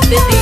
te